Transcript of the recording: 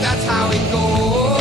that's how it goes.